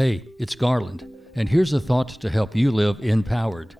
Hey, it's Garland, and here's a thought to help you live empowered.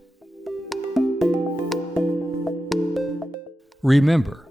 Remember,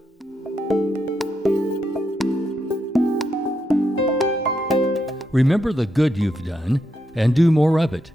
Remember the good you've done and do more of it.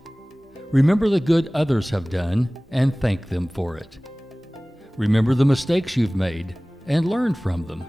Remember the good others have done and thank them for it. Remember the mistakes you've made and learn from them.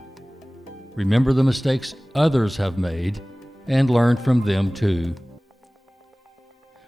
Remember the mistakes others have made and learn from them too.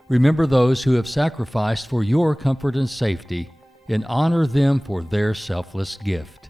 Remember those who have sacrificed for your comfort and safety and honor them for their selfless gift.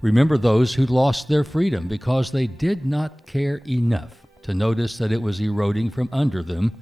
Remember those who lost their freedom because they did not care enough to notice that it was eroding from under them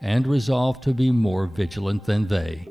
and resolve to be more vigilant than they.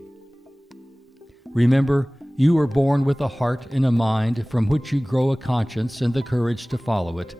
Remember, you were born with a heart and a mind from which you grow a conscience and the courage to follow it.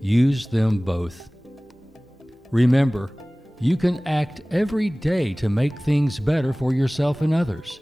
Use them both. Remember, you can act every day to make things better for yourself and others.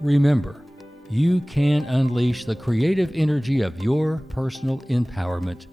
Remember, you can unleash the creative energy of your personal empowerment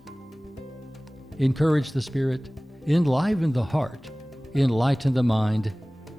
encourage the spirit, enliven the heart, enlighten the mind,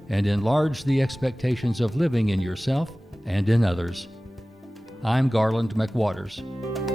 and enlarge the expectations of living in yourself and in others. I'm Garland McWaters.